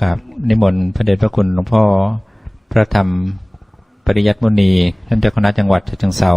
กราบนิมนต์พระเดชพระคุณหลวงพ่อ พระธรรมปริยัติมุนี ท่านเจ้าคณะจังหวัดฉะเชิงเซา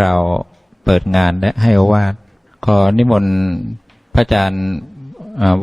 กล่าวเปิดงานและให้อวาทขอนิมนต์พระอาจารย์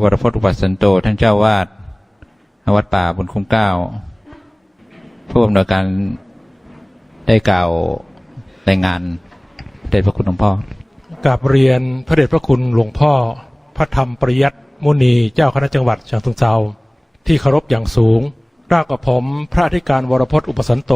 วรพจน์อุปัสสันโตท่านเจ้าวาดวัดป่าบุญคุ้มเก้าผู้อำนวยการได้กล่าวรายงานพระเดชพระคุณหลวงพ่อกราบเรียนพระเดชพระคุณหลวงพ่อ พระธรรมปริยัติมุนีเจ้าคณะจังหวัดฉะเชิงเทรา ที่เคารพอย่างสูงรากกับผมพระธิการวรพจน์อุปสันโต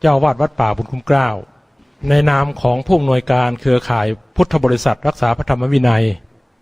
เจ้าวาดวัดป่าบุญคุ้มเกล้า ในนามของผู้อำนวยการเครือข่ายพุทธบริษัทรักษาพระธรรมวินัย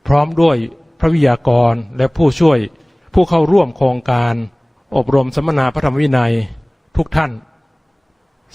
พร้อมด้วยพระวิทยากรและผู้ช่วยผู้เข้าร่วมโครงการ อบรมสัมมนาพระธรรมวินัยทุกท่าน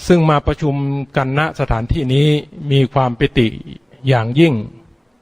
ซึ่งมาประชุมกันณสถานที่นี้มีความปิติอย่างยิ่ง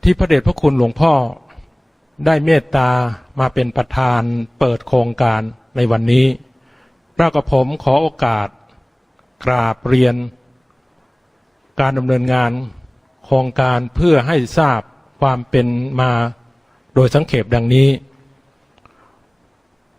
ที่พระเดชพระคุณหลวงพ่อ ได้เมตตามาเป็นประธานเปิดโครงการในวันนี้เรากับผมขอโอกาสกราบเรียน การดำเนินงานโครงการเพื่อให้ทราบความเป็นมาโดยสังเขปดังนี้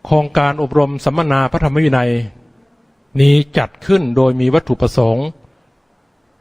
โครงการอบรมสัมมนาพระธรรมวินัย นี้จัดขึ้นโดยมีวัตถุประสงค์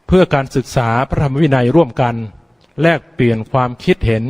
เพื่อการศึกษาพระธรรมวินัยร่วมกัน แลกเปลี่ยนความคิดเห็น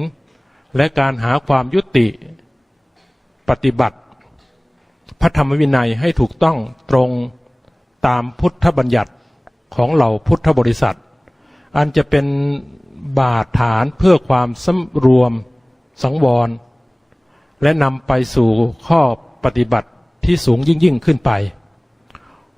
และการหาความยุติปฏิบัติ พระธรรมวินัยให้ถูกต้องตรงตามพุทธบัญญัติของเหล่าพุทธบริษัท อันจะเป็นบาดฐานเพื่อความสำรวมสังวร และนำไปสู่ข้อปฏิบัติที่สูงยิ่งยิ่งขึ้นไป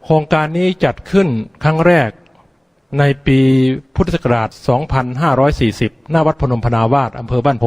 โครงการนี้จัดขึ้นครั้งแรกในปีพุทธศักราช 2540 หน้าวัดพนมพนาวาสอำเภอบ้านโพ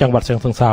จังหวัดเชียงเซา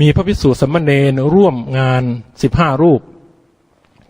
มีพระภิกษุสมณเณรร่วมงาน15รูป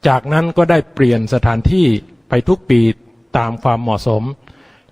จากนั้นก็ได้เปลี่ยนสถานที่ไปทุกปีตามความเหมาะสม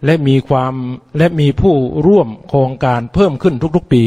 และมีความและมีผู้ร่วมโครงการเพิ่มขึ้นทุกๆปี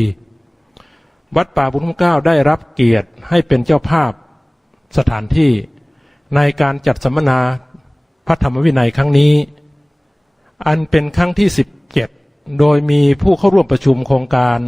วัดป่าบุญคุ้มเก้าได้รับเกียรติให้เป็นเจ้าภาพสถานที่ ในการจัดสัมมนาพระธรรมวินัยครั้งนี้ อันเป็นครั้งที่17โดยมีผู้เข้าร่วมประชุมโครงการ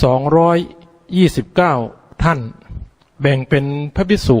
229 ท่าน แบ่งเป็นพระภิกษุ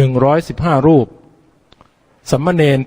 115 รูปสัมมเนน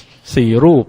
84 รูป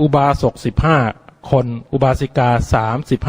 อุบาสก 15 คน อุบาสิกา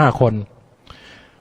35 คน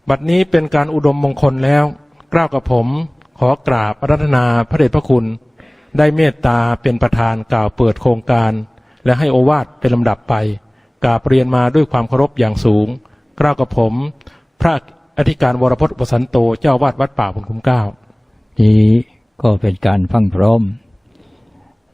บัดนี้เป็นการอุดมมงคลแล้วกล้าวกับผมขอกราบอรัธนาพระเดชพระคุณ ได้เมตตาเป็นประธานกล่าวเปิดโครงการ และให้โอวาทเป็นลำดับไปกราบเรียนมาด้วยความเคารพอย่างสูงกล้าวกับผม พระอธิการวรพจน์อุปสันโตเจ้าวาดวัดป่าบุญคุ้มเกล้านี้ก็เป็นการฟังพร้อม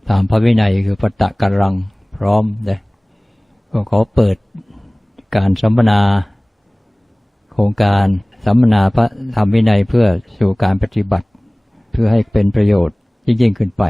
ตามพระวินัยคือปตะการังพร้อมเลยก็ขอเปิดการสัมมนา โครงการสัมมนาพระธรรมวินัยเพื่อสู่การปฏิบัติ เพื่อให้เป็นประโยชน์ยิ่งๆขึ้นไป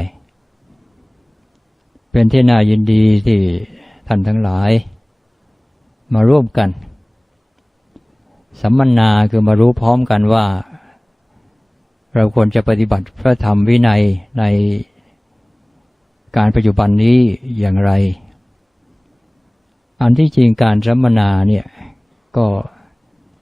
เป็นที่น่ายินดีที่ท่านทั้งหลาย มาร่วมกัน สัมมนาคือมารู้พร้อมกันว่า เราควรจะปฏิบัติพระธรรมวินัยในการปัจจุบันนี้อย่างไร อันที่จริงการสัมมนาเนี่ยก็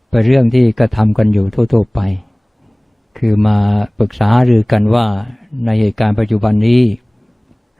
เป็นเรื่องที่กระทำกันอยู่ทั่วๆไป คือมาปรึกษาหรือกันว่าในเหตุการณ์ปัจจุบันนี้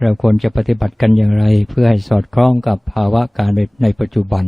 เราควรจะปฏิบัติกันอย่างไร เพื่อให้สอดคล้องกับภาวะการในปัจจุบัน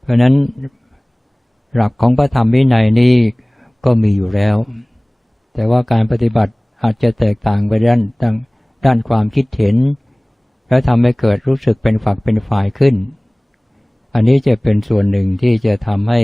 เพราะนั้น หลักของพระธรรมวินัยนี้ก็มีอยู่แล้ว แต่ว่าการปฏิบัติอาจจะแตกต่างไปด้านด้านด้านความคิดเห็น และทำให้เกิดรู้สึกเป็นฝักเป็นฝ่ายขึ้น อันนี้จะเป็นส่วนหนึ่งที่จะทำให้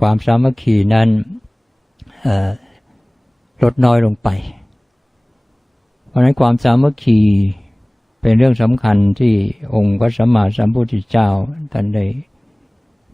ความสามัคคีนั้นลดน้อยลงไป เพราะนั้นความสามัคคีเป็นเรื่องสำคัญที่องค์พระสัมมาสัมพุทธเจ้าท่านได้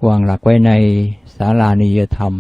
วางหลักไว้ในสารานิยธรรม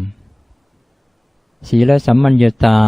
ศีลสัมมัญญตา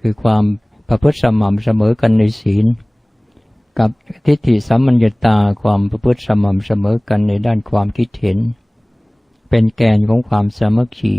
คือความประพฤติสม่ำเสมอกันในศีล กับทิฏฐิสัมมัญญตาความประพฤติสม่ำเสมอกันในด้านความคิดเห็น เป็นแกนของความสามัคคี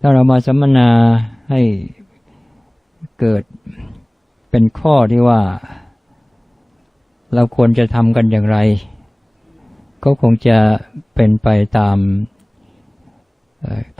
ถ้าเรามาสัมมนาให้เกิดเป็นข้อที่ว่า เราควรจะทำกันอย่างไร ก็คงจะเป็นไปตาม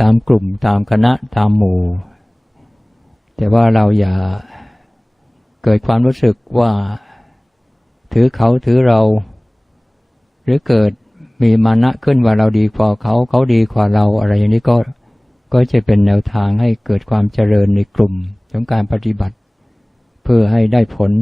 ตามกลุ่มตามคณะตามหมู่ แต่ว่าเราอย่าเกิดความรู้สึกว่า ถือเขาถือเรา หรือเกิดมีมานะขึ้นว่าเราดีกว่าเขาเขาดีกว่าเราอะไรอย่างนี้ก็ก็จะเป็นแนวทางให้เกิดความเจริญในกลุ่มของการปฏิบัติ เพื่อให้ได้ผล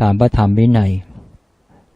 ตามพระธรรมวินัย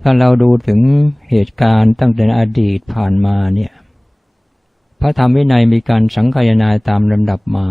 ถ้าเราดูถึงเหตุการณ์ตั้งแต่อดีตผ่านมาเนี่ย พระธรรมวินัยมีการสังคายนาตามลำดับมา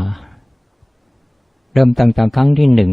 เริ่มตั้งแต่ครั้งที่หนึ่ง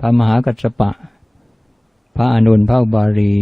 พระมหากัสปะ พระอานนพระบาลี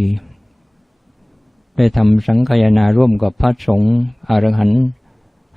ได้ทำสังคายนาร่วมกับพระสงฆ์อรหัน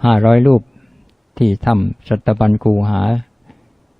ห้าร้อยรูปที่ทำสัตบันคูหา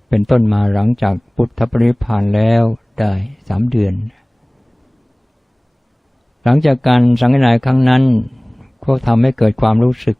เป็นต้นมาหลังจากพุทธปริพานแล้วได้สามเดือน หลังจากการสังคายครั้งนั้น ก็ทำให้เกิดความรู้สึก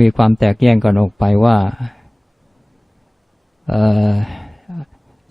มีความแตกแยกกันออกไปว่า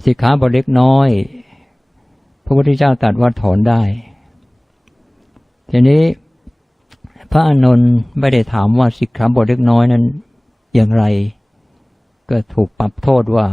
สิกขาบทเล็กน้อย พระพุทธเจ้าตรัสว่าถอนได้ ทีนี้พระอานนท์ไม่ได้ถามว่าสิกขาบทเล็กน้อยนั้น อย่างไร ก็ถูกปรับโทษว่า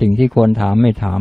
สิ่งที่ควรถามไม่ถาม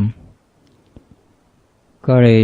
ก็เลย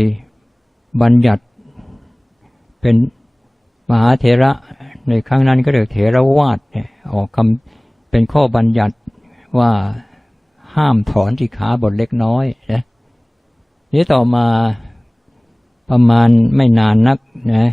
บัญญัติ เป็นมหาเถระในครั้งนั้นก็เรียกเถระวาดเนี่ยออกคำเป็นข้อบัญญัติว่าห้ามถอนสิกขาบทเล็กน้อยนะนี้ต่อมาประมาณไม่นานนักนะ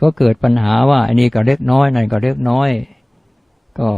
ก็เกิดปัญหาว่าอันนี้ก็เล็กน้อยนั่นก็เล็กน้อย ก็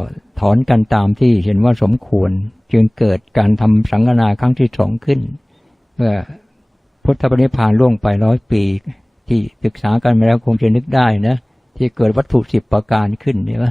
ถอนกันตามที่เห็นว่าสมควร จึงเกิดการทำสังฆนาครั้งที่สองขึ้นเมื่อพุทธปณิพพานล่วงไปร้อยปี ที่ศึกษากันมาแล้วคงจะนึกได้นะ ที่เกิดวัตถุสิบประการขึ้นใช่ไหม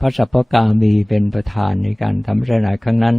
พระสัพพกามีเป็นประธานในการทำสังฆนาครั้งนั้น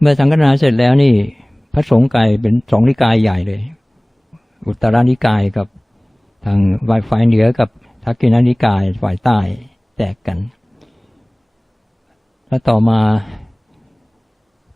เมื่อสังฆนาเสร็จแล้วนี่ พระสงฆ์กายเป็นสองนิกายใหญ่เลย อุตรานิกายกับทางฝ่ายเหนือกับทักกินานิกายฝ่ายใต้แตกกัน แล้วต่อมา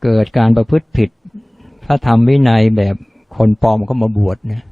เกิดการประพฤติผิดพระธรรมวินัยแบบคนปลอมก็มาบวชนะ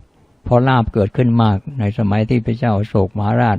พอลาบเกิดขึ้นมากในสมัยที่พระเจ้าโศกมหาราช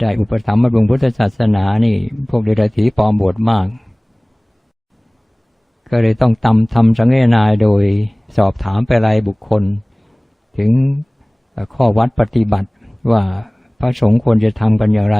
ได้อุปถัมภ์บำรุงพุทธศาสนานี่ พวกเดรัจฉีปลอมบวชมาก ก็เลยต้องตำทำสังเกตนายโดยสอบถามไปรายบุคคล ถึงข้อวัดปฏิบัติว่าพระสงฆ์ควรจะทำกันอย่างไร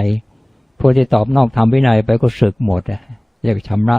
ผู้ที่ตอบนอกธรรมวินัยไปก็สึกหมดอะเรียกชำระ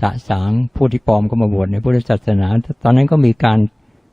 สะสางผู้ที่ปลอมก็มาบวชในพุทธศาสนา ตอนนั้นก็มีการ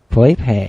เผยแผ่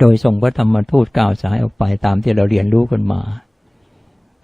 โดยส่งพระธรรมทูตกล่าวสายออกไปตามที่เราเรียนรู้กันมา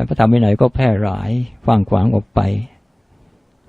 พระธรรมวินัยก็แพร่หลายฟังขวางออกไป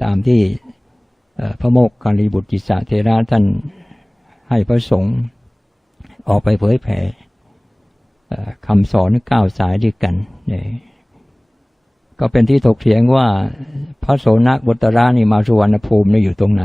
ตามที่พระโมกขลีบุตรจิสาเทระท่านให้พระสงฆ์ออกไปเผยแผ่คำสอนก้าวสายด้วยกันเนี่ยก็เป็นที่ถกเถียงว่าพระโสนกบุตรานี่มาสุวรรณภูมินี่อยู่ตรงไหน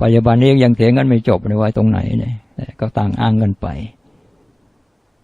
ปัจจุบันนี้ยังเถียงกันไม่จบเลยว่าตรงไหนเนี่ยก็ต่างอ้างกันไป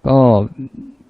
ก็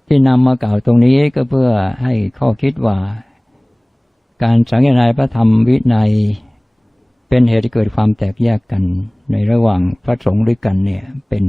ที่นำมากล่าวตรงนี้ก็เพื่อให้ข้อคิดว่า การสังเกตนายพระธรรมวินัย เป็นเหตุที่เกิดความแตกแยกกัน ในระหว่างพระสงฆ์ด้วยกันเนี่ยเป็น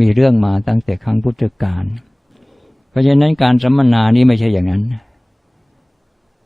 มีเรื่องมาตั้งแต่ครั้งพุทธกาลเพราะฉะนั้นการสัมมนานี้ไม่ใช่อย่างนั้น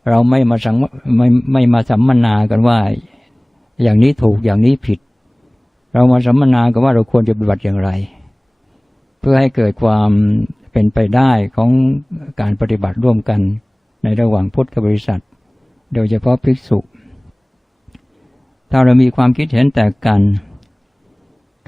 เราไม่มาสังไม่ไม่มาสัมมนากันว่า อย่างนี้ถูกอย่างนี้ผิด เรามาสัมมนากันว่าเราควรจะปฏิบัติอย่างไร เพื่อให้เกิดความเป็นไปได้ของการปฏิบัติร่วมกันในระหว่างพุทธบริษัท โดยเฉพาะภิกษุ ถ้าเรามีความคิดเห็นแตกกัน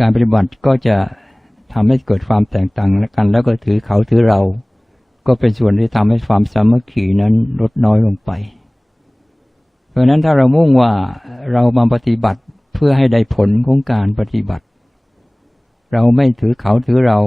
การปฏิบัติก็จะทำให้เกิดความแตกต่างกัน แล้วก็ถือเขาถือเรา ก็เป็นส่วนที่ทำให้ความสามัคคีนั้นลดน้อยลงไป เพราะนั้นถ้าเรามุ่งว่าเรามาปฏิบัติเพื่อให้ได้ผลของการปฏิบัติ เราไม่ถือเขาถือเรา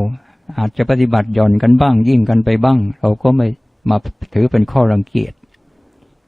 อาจจะปฏิบัติหย่อนกันบ้าง ยิ่งกันไปบ้าง เราก็ไม่มาถือเป็นข้อรังเกียจ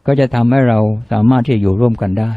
ก็จะทำให้เราสามารถที่จะอยู่ร่วมกันได้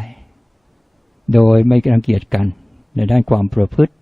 โดยไม่รังเกียจกันในด้านความประพฤติ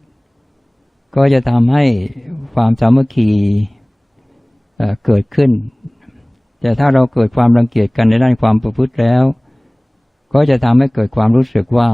ก็จะทำให้ความสามัคคีเกิดขึ้น แต่ถ้าเราเกิดความรังเกียจกันในด้านความประพฤติแล้ว ก็จะทำให้เกิดความรู้สึกว่า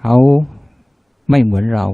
เขา ไม่เหมือนเรา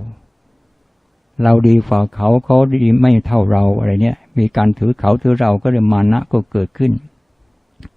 เราดีฝ่าเขาเขาดีไม่เท่าเราอะไรเนี่ยมีการถือเขาถือเราก็เลยมานะก็เกิดขึ้น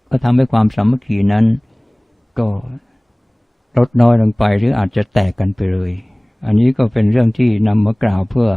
ก็ทำให้ความสามัคคีนั้น ก็ลดน้อยลงไปหรืออาจจะแตกกันไปเลย อันนี้ก็เป็นเรื่องที่นำมากล่าวเพื่อ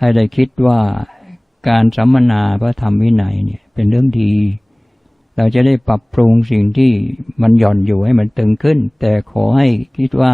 ให้ได้คิดว่าการสัมมนาพระธรรมวินัยเนี่ยเป็นเรื่องดี เราจะได้ปรับปรุงสิ่งที่มันหย่อนอยู่ให้มันตึงขึ้น แต่ขอให้คิดว่า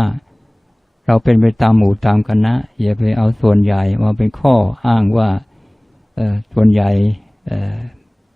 เราเป็นไปตามหมู่ตามคณะ อย่าไปเอาส่วนใหญ่มาเป็นข้ออ้างว่าส่วนใหญ่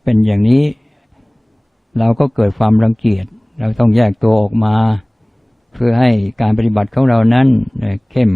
เป็นอย่างนี้ เราก็เกิดความรังเกียจ เราต้องแยกตัวออกมา เพื่อให้การปฏิบัติของเรานั้นเข้ม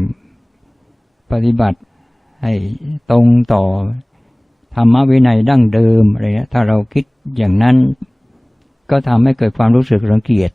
ปฏิบัติให้ตรงต่อธรรมวินัยดั้งเดิมอะไรเงี้ยถ้าเราคิดอย่างนั้น ก็ทำให้เกิดความรู้สึกรังเกียจ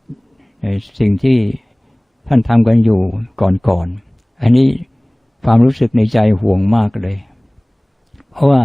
ในสิ่งที่ ท่านทำกันอยู่ก่อนๆ อันนี้ความรู้สึกในใจห่วงมากเลย เพราะว่า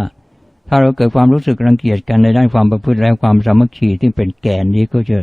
ถ้าเราเกิดความรู้สึกรังเกียจกันในด้านความประพฤติและความสามัคคีที่เป็นแกนนี้ก็จะ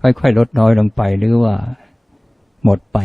ค่อยๆ ลดน้อยลงไปหรือว่าหมดไป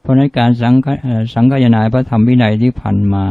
เพราะนั้นการสังสังกายนาพระธรรมวินัยที่ผ่านมา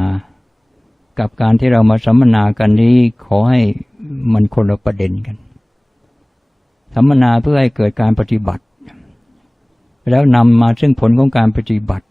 กับการที่เรามาสัมมนากันนี้ขอให้มันคนละประเด็นกัน สัมมนาเพื่อให้เกิดการปฏิบัติ แล้วนำมาซึ่งผลของการปฏิบัติ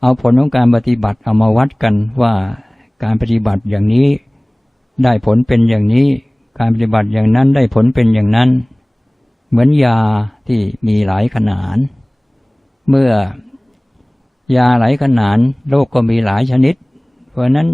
เอาผลของการปฏิบัติเอามาวัดกันว่าการปฏิบัติอย่างนี้ได้ผลเป็นอย่างนี้ การปฏิบัติอย่างนั้นได้ผลเป็นอย่างนั้น เหมือนยาที่มีหลายขนาดเมื่อยาหลายขนาดโรคก็มีหลายชนิด เพราะนั้น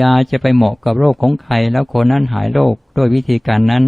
ยาจะไปเหมาะกับโรคของใครแล้วคนนั้นหายโรคด้วยวิธีการนั้น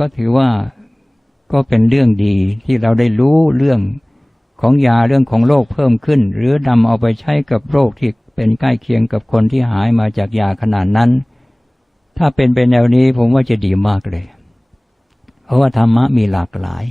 ก็ถือว่าก็เป็นเรื่องดีที่เราได้รู้เรื่องของยาเรื่องของโรคเพิ่มขึ้น หรือนำเอาไปใช้กับโรคที่เป็นใกล้เคียงกับคนที่หายมาจากยาขนาดนั้น ถ้าเป็นเป็นแนวนี้ผมว่าจะดีมากเลย เพราะว่าธรรมะมีหลากหลาย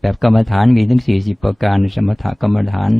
แบบกรรมฐานมีถึงสี่สิบประการสมถกรรมฐาน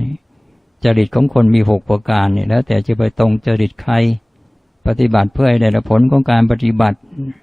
จริตของคนมีหกประการเนี่ยแล้วแต่จะไปตรงจริตใคร ปฏิบัติเพื่อให้ได้ผลของการปฏิบัติ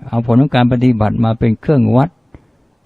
เอาผลของการปฏิบัติมาเป็นเครื่องวัด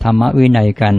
ธรรมวินัยกัน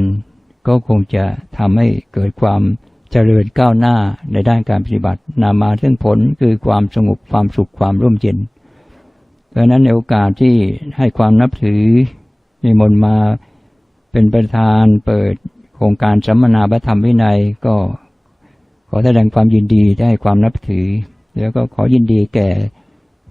ก็คงจะทำให้เกิดความเจริญก้าวหน้าในด้านการปฏิบัตินำมาซึ่งผลคือความสงบความสุขความร่มเย็นเพราะนั้นในโอกาสที่ให้ความนับถือนิมนมาเป็นประธานเปิดโครงการสัมมนาพระธรรมวินัยก็ขอแสดงความยินดีที่ให้ความนับถือ แล้วก็ขอยินดีแก่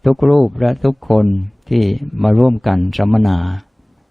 ทุกรูปและทุกคนที่มาร่วมกันสัมมนา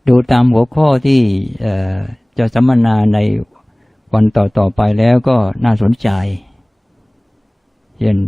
ดูตามหัวข้อที่จะสัมมนาในวันต่อๆไปแล้วก็น่าสนใจเช่น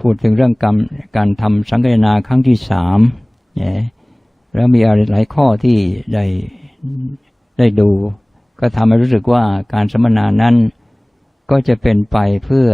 พูดถึงเรื่องกรรมการทำสังเกตนาครั้งที่สามเนี่ยแล้วมีอะไรหลายข้อที่ได้ได้ดู ก็ทำให้รู้สึกว่าการสัมมนานั้นก็จะเป็นไปเพื่อ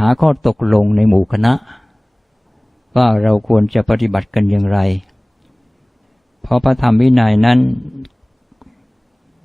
หาข้อตกลงในหมู่คณะ ว่าเราควรจะปฏิบัติกันอย่างไร เพราะพระธรรมวินัยนั้น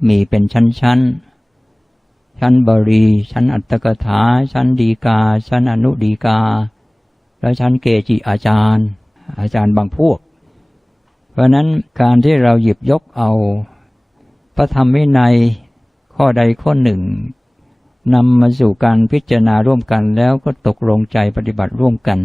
มีเป็นชั้นชั้นชั้นบรีชั้นอัตตกถา ชั้นดีกา ชั้นอนุดีกา และชั้นเกจิอาจารย์ อาจารย์บางพวก เพราะนั้นการที่เราหยิบยกเอา พระธรรมวินัยข้อใดข้อหนึ่งนำมาสู่การพิจารณาร่วมกันแล้วก็ตกลงใจปฏิบัติร่วมกัน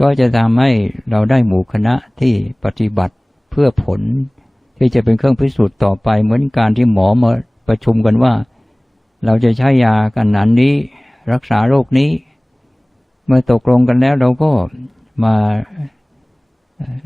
ก็จะทำให้เราได้หมู่คณะที่ปฏิบัติเพื่อผล ที่จะเป็นเครื่องพิสูจน์ต่อไปเหมือนการที่หมอมาประชุมกันว่า เราจะใช้ยากันนั้นนี้รักษาโรคนี้ เมื่อตกลงกันแล้วเราก็มา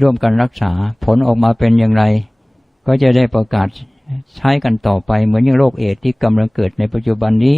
ร่วมกันรักษาผลออกมาเป็นอย่างไร ก็จะได้ประกาศใช้กันต่อไปเหมือนอย่างโรคเอดที่กำลังเกิดในปัจจุบันนี้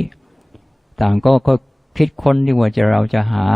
ต่างก็คิดค้นที่ว่าจะเราจะหา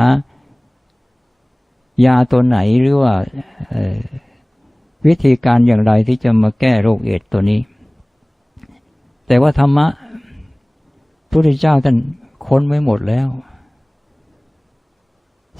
ยาตัวไหนหรือว่าวิธีการอย่างไรที่จะมาแก้โรคเอดตัวนี้ แต่ว่าธรรมะพระพุทธเจ้าท่านค้นไว้หมดแล้ว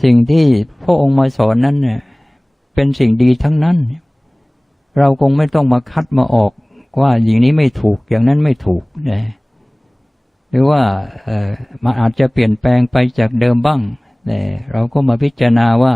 สิ่งที่พระองค์มาสอนนั้นเนี่ย เป็นสิ่งดีทั้งนั้น เราคงไม่ต้องมาคัดมาออกว่าอย่างนี้ไม่ถูกอย่างนั้นไม่ถูกนะหรือว่ามันอาจจะเปลี่ยนแปลงไปจากเดิมบ้าง แต่ยเราก็มาพิจารณาว่า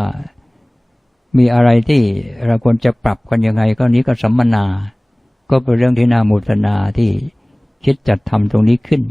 มีอะไรที่เราควรจะปรับกันยังไง ก็นี้ก็สัมมนา ก็เป็นเรื่องที่นามุตนาที่คิดจัดทำตรงนี้ขึ้น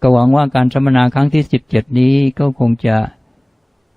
ก็หวังว่าการสัมมนาครั้งที่สิบเจ็ดนี้ก็คงจะ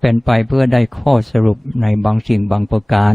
เป็นไปเพื่อได้ข้อสรุปในบางสิ่งบางประการ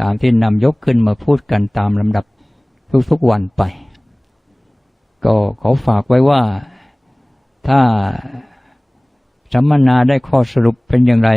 ตามที่นำยกขึ้นมาพูดกันตามลำดับทุกๆวันไป ก็ขอฝากไว้ว่าถ้า สัมมนาได้ข้อสรุปเป็นอย่างไร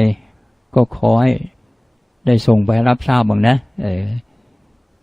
ก็ขอให้ได้ส่งไปรับทราบบ้างนะ เออ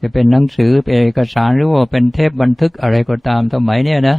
จะเป็นหนังสือเป็นเอกสารหรือว่าเป็นเทปบันทึกอะไรก็ตามสมัยเนี้ยนะ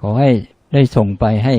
ขอให้ได้ส่งไปให้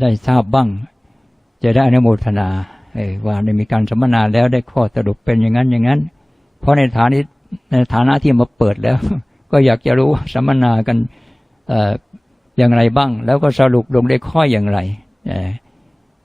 ได้ทราบบ้าง จะได้อนุโมทนาเออว่าได้มีการสัมมนาแล้วได้ข้อสรุปเป็นอย่างนั้นอย่างนั้น เพราะในฐานะในฐานะที่มาเปิดแล้ว ก็อยากจะรู้สัมมนากันออย่างไรบ้าง แล้วก็สรุปลงได้ข้ออย่างไรอ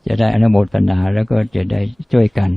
จะได้อนุโมทนาแล้วก็จะได้ช่วยกัน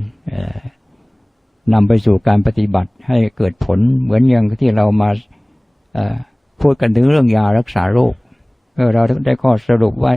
นำไปสู่การปฏิบัติให้เกิดผลเหมือนอย่างที่เรามาพูดกันถึงเรื่องยารักษาโรคเราได้ข้อสรุปว่า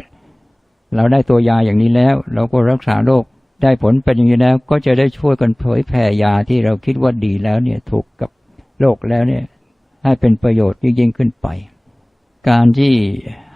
เราได้ตัวยาอย่างนี้แล้ว เราก็รักษาโรคได้ผลเป็นอย่างนี้แล้ว ก็จะได้ช่วยกันเผยแผ่ยาที่เราคิดว่าดีแล้วเนี่ยถูกกับโรคแล้วเนี่ย ให้เป็นประโยชน์ยิ่งขึ้นไป การที่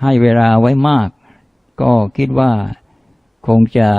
ให้เวลาไว้มาก ก็คิดว่า คงจะ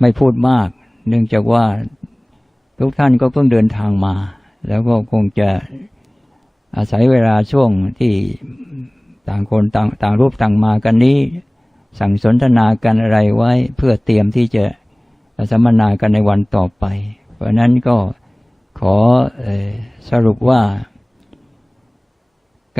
ไม่พูดมาก เนื่องจากว่าทุกท่านก็เพิ่งเดินทางมา แล้วก็คงจะอาศัยเวลาช่วงที่ต่างคนต่างต่างรูปต่างมากันนี้ สั่งสนทนากันอะไรไว้เพื่อเตรียมที่จะสัมมนากันในวันต่อไป เพราะนั้นก็ขอออสรุปว่า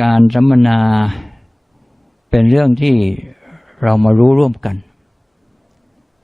การสัมมนาเป็นเรื่องที่เรามารู้ร่วมกัน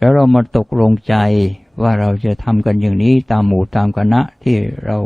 แล้วเรามาตกลงใจว่าเราจะทำกันอย่างนี้ตามหมู่ตามคณะที่เรา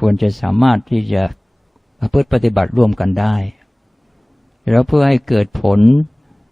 ควรจะสามารถที่จะประพฤติปฏิบัติร่วมกันได้ แล้วเพื่อให้เกิดผล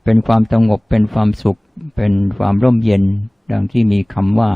เป็นความสงบเป็นความสุข เป็นความร่มเย็น ดังที่มีคำว่า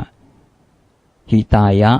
ทิตายะ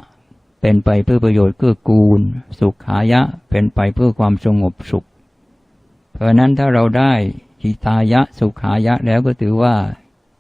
เป็นไปเพื่อประโยชน์เกื้อกูล สุขายะ เป็นไปเพื่อความสงบสุข เพราะนั้นถ้าเราได้ทิตายะสุขายะแล้วก็ถือว่า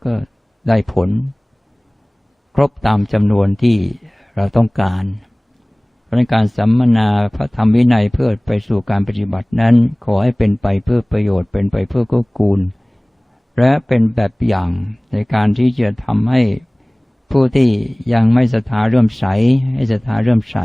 ก็ ได้ผล ครบตามจำนวนที่เราต้องการเพราะในการสัมมนาพระธรรมวินัยเพื่อไปสู่การปฏิบัตินั้น ขอให้เป็นไปเพื่อประโยชน์เป็นไปเพื่อกื้อกูล และเป็นแบบอย่างในการที่จะทำให้ผู้ที่ยังไม่ศรัทธาเริ่มใสให้ศรัทธาเริ่มใส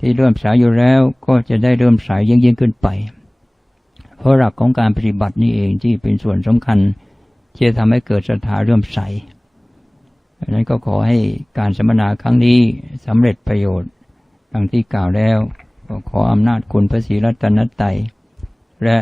ที่เริ่มใสอยู่แล้วก็จะได้เริ่มใสยิ่งยิ่งขึ้นไป เพราะหลักของการปฏิบัตินี่เองที่เป็นส่วนสำคัญ ที่จะทำให้เกิดศรัทธาเริ่มใสดังนั้นก็ขอให้การสัมมนาครั้งนี้สำเร็จประโยชน์ดังที่กล่าวแล้ว ก็ขออำนาจคุณพระศรีรัตนตรัยและ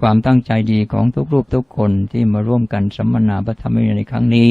ความตั้งใจดีของทุกรูปทุกคนที่มาร่วมกันสัมมนาพระธรรมวินัยในครั้งนี้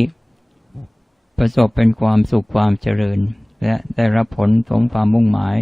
ประสบเป็นความสุขความเจริญ และได้รับผลสมความมุ่งหมาย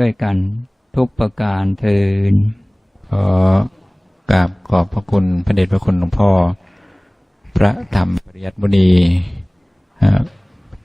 ด้วยกันทุกประการเทินขอกราบขอบพระคุณพระเดชพระคุณหลวงพ่อ พระธรรมปริยัติมุนี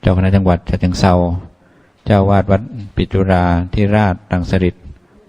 เจ้าคณะจังหวัดฉะเชิงเซาเจ้าวาดวัดปิจุราธิราชรังสฤษ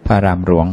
พระรามหลวง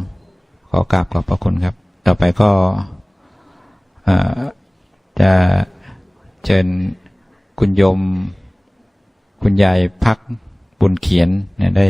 ขอกราบขอบพระคุณครับ ต่อไปก็จะเชิญคุณโยม คุณยายพักบุญเขียนได้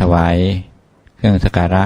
ถวายเครื่องสักการะ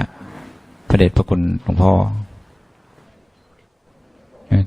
พระเดชพระคุณหลวงพ่อ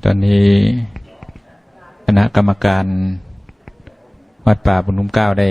ตอนนี้คณะกรรมการวัดป่าบุญนุ่มเก้าได้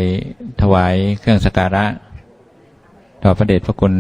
ถวายเครื่องสักการะ ต่อพระเดชพระคุณ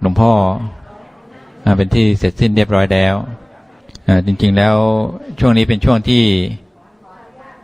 หลวงพ่อเป็นที่เสร็จสิ้นเรียบร้อยแล้วจริง ๆ แล้วช่วงนี้เป็นช่วงที่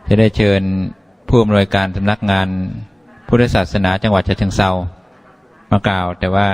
จะได้เชิญผู้อำนวยการสำนักงานพุทธศาสนาจังหวัดฉะเชิงเซามากล่าว แต่ว่า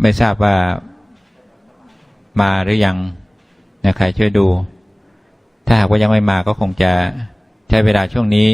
ไม่ทราบว่า มาหรือยังนะใครช่วยดู ถ้าหากว่ายังไม่มาก็คงจะใช้เวลาช่วงนี้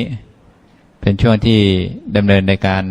เป็นช่วงที่ดำเนินในการ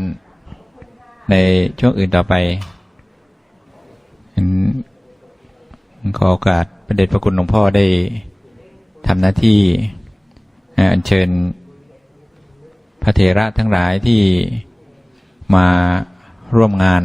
ในช่วงอื่นต่อไปขอโอกาสประเด็จพระคุณหลวงพ่อได้ทำหน้าที่อัญเชิญพระเถระทั้งหลายที่มาร่วมงาน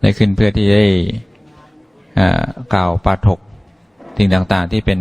ได้ขึ้นเพื่อที่ได้ กล่าวปาฐกสิ่งต่างๆ ที่เป็น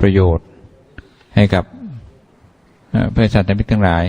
ประโยชน์ให้กับเพื่อนสัตว์มิตรทั้งหลาย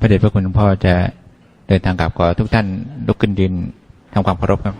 พระเดชพระคุณหลวงพ่อจะเดินทางกลับขอทุกท่านลุกขึ้นยืนทำความเคารพครับ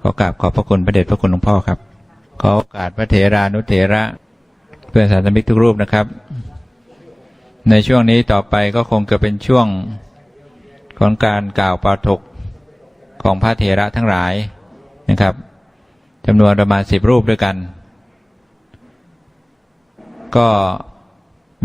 ขอกราบขอบพระคุณพระเดชพระคุณหลวงพ่อครับ ขอโอกาสพระเถรานุเถระ เพื่อนสาธมิกทุกรูปนะครับ ในช่วงนี้ต่อไปก็คงจะเป็นช่วงของการกล่าวปาฐกของพระเถระทั้งหลาย นะครับจำนวนประมาณสิบรูปด้วยกัน ก็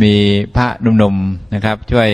มีพระหนุ่มๆนะครับ ช่วย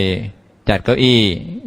จัดเก้าอี้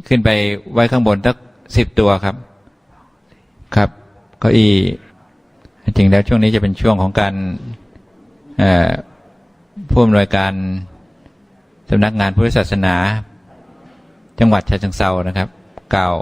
ขึ้นไปไว้ข้างบนสักสิบตัวครับ ครับเก้าอี้จริงแล้วช่วงนี้จะเป็นช่วงของการผู้อำนวยการสำนักงานพุทธศาสนา จังหวัดฉะเชิงเซานะครับกล่าว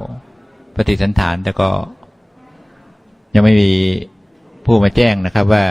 ปฏิสันฐานแต่ก็ ยังไม่มีผู้มาแจ้งนะครับว่า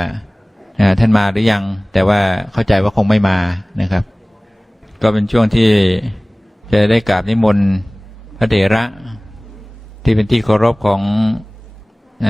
ท่านมาหรือยัง แต่ว่าเข้าใจว่าคงไม่มานะครับ ก็เป็นช่วงที่จะได้กราบนิมนต์พระเถระ ที่เป็นที่เคารพของอ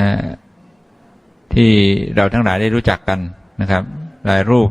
ที่เราทั้งหลายได้รู้จักกันนะครับ หลายรูป